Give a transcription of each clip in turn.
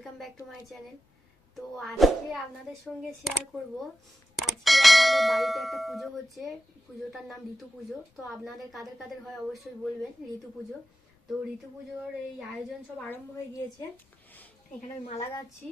Welcome back to my channel তো আজকে আপনাদের সঙ্গে শেয়ার করব। আজকে আমাদের বাড়িতে একটা পুজো হচ্ছে। পুজোটার নাম ঋতু পুজো। তো আপনাদের কাদের কাদের হয় অবশ্যই বলবেন, ঋতু পুজো। তো ঋতু পুজোর এই আয়োজন সব আরম্ভ হয়ে গিয়েছে। এখানে আমি মালা গাচ্ছি।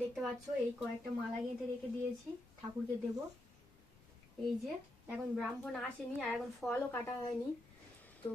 দেখতে পাচ্ছ, এই কয়েকটা মালা গেঁথে রেখে দিয়েছি। ঠাকুরকে দেব। এই যে, এখন ব্রাহ্মণ আসেনি আর এখন ফলও কাটা হয়নি। তো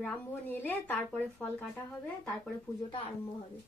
ব্রাহ্মণ এলে তারপরে ফল কাটা হবে, তারপরে পুজোটা আরম্ভ হবে।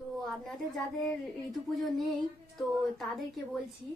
তো আপনাদের যাদের ঋতু পুজো নেই, তো তাদেরকে বলছি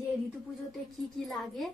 যে ঋতু পুজোতে কি কি লাগে?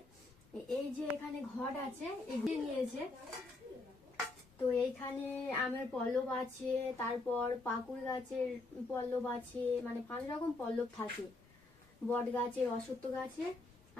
এই যে এখানে ঘট আছে এগিয়ে নিয়েছে। তো এইখানে আমের পল্লব আছে, তারপর পাকুড় গাছের পল্লব আছে মানে পাঁচ রকম পল্লব থাকে। বট গাছের অশ্বত্থ গাছে,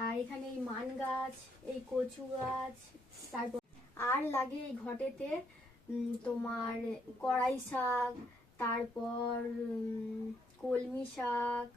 আর এখানে এই মান গাছ, এই কচু গাছ, তারপর আর লাগে এই ঘটেতে তোমার কড়াই শাক তারপর কলমি শাক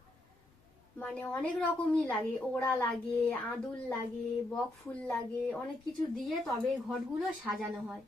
মানে অনেক রকমই লাগে। ওড়া লাগে আদুল লাগে, বক ফুল লাগে, অনেক কিছু দিয়ে তবে ঘটগুলো সাজানো হয়।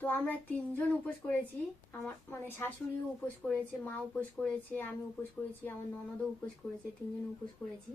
তো আমরা তিনজন উপোস করেছি। আমার মানে শাশুড়িও উপোস করেছে, মা উপোস করেছে, আমি উপোস করেছি, আমার ননদও উপোস করেছে, তিনজন উপোস করেছি।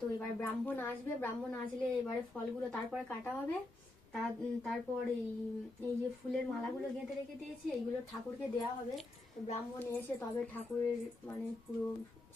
তো এবার ব্রাহ্মণ আসবে। ব্রাহ্মণ আসলে এবারে ফলগুলো তারপরে কাটা হবে। তারপর এই এই যে ফুলের মালাগুলো গেঁথে রেখে দিয়েছি, এইগুলো ঠাকুরকে দেওয়া হবে। ব্রাহ্মণ এসে তবে ঠাকুরের মানে পুরো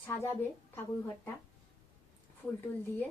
সাজাবে ঠাকুর ঘরটা, ফুল টুল দিয়ে।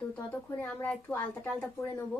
তো ততক্ষণে আমরা একটু আলতা টালতা পরে নেব।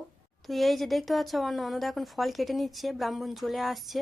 তো এই যে দেখতে পাচ্ছ, আমার ননদ এখন ফল কেটে নিচ্ছে, ব্রাহ্মণ চলে আসছে।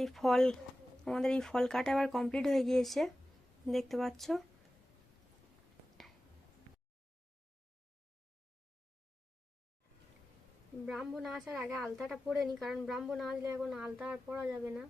এই ফল, আমাদের এই ফল কাটা আবার কমপ্লিট হয়ে গিয়েছে, দেখতে পাচ্ছ? ব্রাহ্মণ আসার আগে আলতাটা পরে নি, কারণ ব্রাহ্মণ আসলে এখন আলতা আর পরা যাবে না।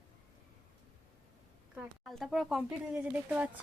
আলতা পরা কমপ্লিট হয়ে গেছে, দেখতে পাচ্ছ?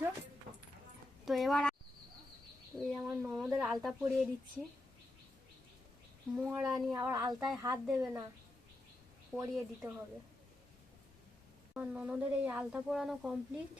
তো এবার এই আমার ননদের আলতা পরিয়ে দিচ্ছি। মহারানী আবার আলতায় হাত দেবে না, পরিয়ে দিতে হবে। আমার ননদের এই আলতা পরানো কমপ্লিট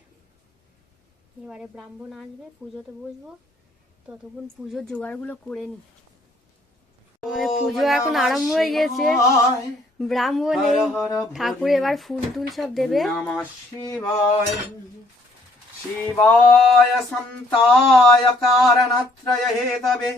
এবারে ব্রাহ্মণ আসবে, পুজোতে বসবো। ততক্ষণ পুজোর জোগাড়গুলো করে নি। পুজো এখন আরম্ভ হয়ে গেছে ব্রাহ্মণ এই ঠাকুর এবার ফুল টুল সব দেবে। শিবায়। সন্তায় কারণত্রয় হেতবে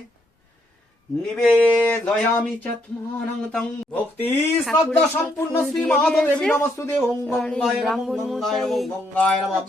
নিবেদয়ামি চত্মানং ভক্তি শ্রদ্ধা সম্পূর্ণ শ্রী মাধবদেবী নমস্তুতে। ওং গঙ্গায় নমঃ গঙ্গায় গঙ্গায় নমঃ।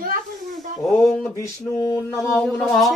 ওং বিষ্ণু নমঃ নমঃ।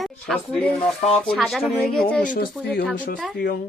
শ্রী নস্তা পুরিষ্ঠং ওং সুস্তি ওং সুস্তি ওং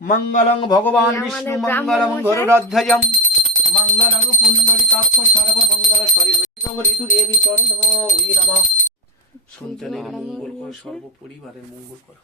মঙ্গলং ভগবান বিষ্ণু মঙ্গলং গরুরাধ্বজম মঙ্গলং পুণ্ডরিকাক্ষ সর্বমঙ্গল শরীর ঋতু দেবী চরণ নমঃ। সন্তানের মঙ্গল কর সর্বপরিবারের মঙ্গল কর।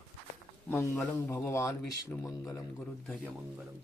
মঙ্গলং ভগবান বিষ্ণু মঙ্গলং গরুধ্বজ মঙ্গলং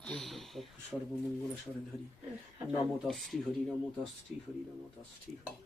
সর্বমঙ্গল শরীধরি নমো শ্রী হরি নমো শ্রী হরি নমো শ্রী হরি।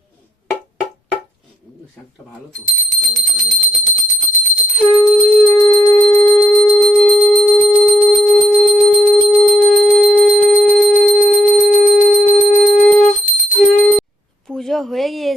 শাকটা ভালো তো?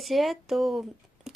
হয়ে গিয়েছে তো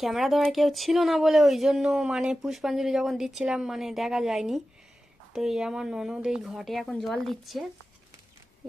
ক্যামেরা ধরা কেউ ছিল না বলে ওই জন্য মানে পুষ্পাঞ্জলি যখন দিচ্ছিলাম মানে দেখা যায়নি। তো এই আমার ননদ এই ঘটে এখন জল দিচ্ছে।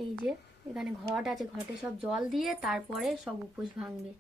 এই যে, এখানে ঘট আছে, ঘটে সব জল দিয়ে তারপরে সব উপোস ভাঙবে।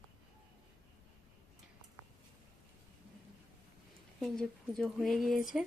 এই যে পুজো হয়ে গিয়েছে।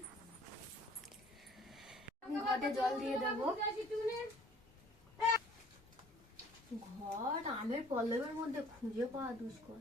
ঘটে জল দিয়ে দেবো। ঘট আমের পল্লবের মধ্যে খুঁজে পাওয়া দুষ্কর।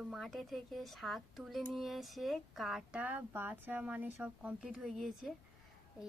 তো মাঠে থেকে শাক তুলে নিয়ে এসে কাটা, বাছা মানে সব কমপ্লিট হয়ে গিয়েছে।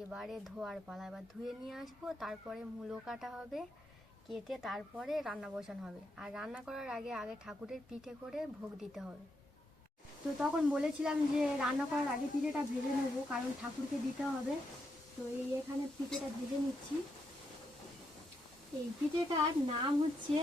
এবারে ধোয়ার পালা, এবার ধুয়ে নিয়ে আসব, তারপরে মূলো কাটা হবে, কেটে তারপরে রান্না বসানো হবে। আর রান্না করার আগে আগে ঠাকুরের পিঠে করে ভোগ দিতে হবে। তো তখন বলেছিলাম যে রান্না করার আগে পিঠেটা ভেজে নেব, কারণ ঠাকুরকে দিতে হবে। তো এই এখানে পিঠেটা ভেজে নিচ্ছি। এই পিঠেটার নাম হচ্ছে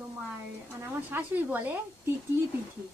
তোমার মানে আমার শাশুড়ি বলে টিকলি পিঠে।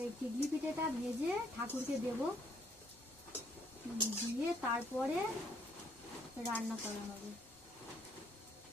এই টিকলি পিঠেটা ভেজে ঠাকুরকে দেব। দিয়ে তারপরে রান্না করা হবে।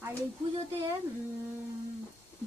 আর এই পুজোতে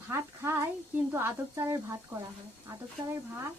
ভাত খায় কিন্তু আতপ চালের ভাত করা হয়। আতপ চালের ভাত,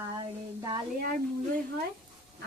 আর ডালে আর মূলোই হয়।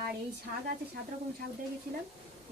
আর এই শাক আছে, সাত রকম শাক দেখেছিলাম,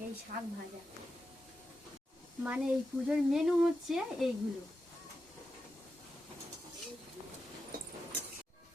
এই শাক ভাজা। মানে এই পুজোর মেনু হচ্ছে এইগুলো।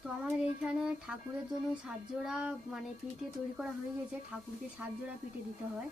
তো আমাদের এইখানে ঠাকুরের জন্য সাতজোড়া মানে পিঠে তৈরি করা হয়ে গেছে। ঠাকুরকে সাতজোড়া পিঠে দিতে হয়।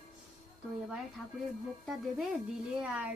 তো এবারে ঠাকুরের ভোগটা দেবে, দিলে আর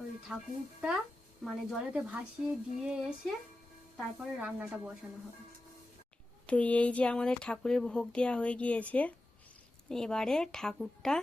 ওই ঠাকুরটা মানে জলেতে ভাসিয়ে দিয়ে এসে তারপরে রান্নাটা বসানো হবে। তো এই যে আমাদের ঠাকুরের ভোগ দেওয়া হয়ে গিয়েছে, এবারে ঠাকুরটা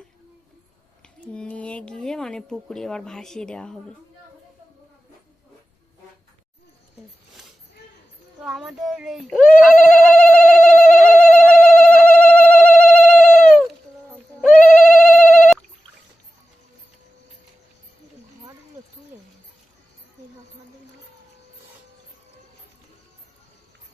নিয়ে গিয়ে মানে পুকুরে আবার ভাসিয়ে দেওয়া হবে। তো আমাদের এই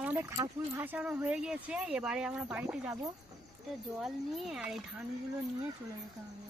আমাদের ঠাকুর ভাসানো হয়ে গিয়েছে এবারে আমরা বাড়িতে যাব। তো জল নিয়ে আর এই ধানগুলো নিয়ে চলে যেতে হবে।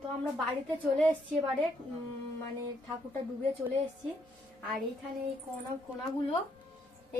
তো আমরা বাড়িতে চলে এসেছি এবারে মানে ঠাকুরটা ডুবে চলে এসেছি। আর এইখানে এই কোনা, কোনাগুলো,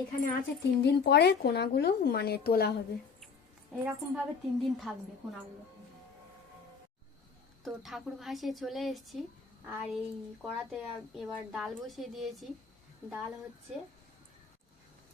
এইখানে আছে তিন দিন পরে কোনাগুলো মানে তোলা হবে। এরকম ভাবে তিন দিন থাকবে কোনাগুলো। তো ঠাকুর ভাসিয়ে চলে এসেছি। আর এই কড়াতে এবার ডাল বসিয়ে দিয়েছি। ডাল হচ্ছে,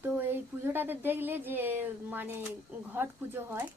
তো এই পুজোটাতে দেখলে যে মানে ঘট পুজো হয়,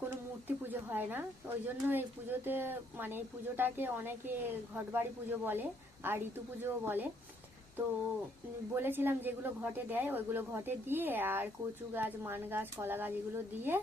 কোনো মূর্তি পুজো হয় না। ওই জন্য এই পুজোতে মানে এই পুজোটাকে অনেকে ঘটবাড়ি পুজো বলে, আর ঋতু পুজোও বলে। তো বলেছিলাম যেগুলো ঘটে দেয়, ওইগুলো ঘটে দিয়ে আর কচু গাছ, মান গাছ, কলা গাছ এগুলো দিয়ে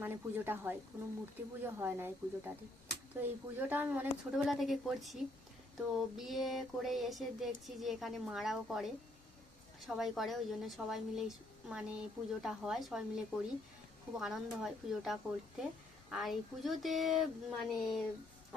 মানে পুজোটা হয়। কোনো মূর্তি পুজো হয় না এই পুজোটাতে। তো এই পুজোটা আমি অনেক ছোটবেলা থেকে করছি। তো বিয়ে করে এসে দেখছি যে এখানে মারাও করে, সবাই করে, ওই জন্য সবাই মিলে মানে এই পুজোটা হয়, সবাই মিলে করি। খুব আনন্দ হয় পুজোটা করতে। আর এই পুজোতে মানে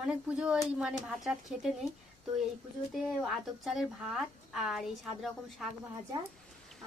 অনেক পুজোয় মানে ভাত রাত খেতে নেই। তো এই পুজোতে আতপ চালের ভাত আর এই সাত রকম শাক ভাজা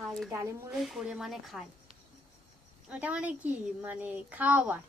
আর এই ডালে মুড়োই করে মানে খায়। এটা মানে কি? মানে খাওয়াবার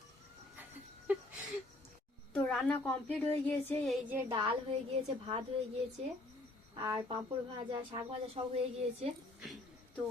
তো রান্না কমপ্লিট হয়ে গিয়েছে, এই যে ডাল হয়ে গিয়েছে, ভাত হয়ে গিয়েছে, আর পাঁপড় ভাজা, শাক ভাজা সব হয়ে গিয়েছে। তো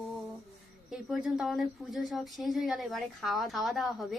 এই পর্যন্ত আমাদের পুজো সব শেষ হয়ে গেল, এবারে খাওয়া খাওয়া দাওয়া হবে,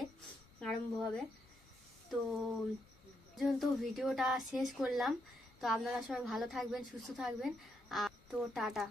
আরম্ভ হবে। তো পর্যন্ত ভিডিওটা শেষ করলাম। তো আপনারা সবাই ভালো থাকবেন, সুস্থ থাকবেন। আর তো টাটা।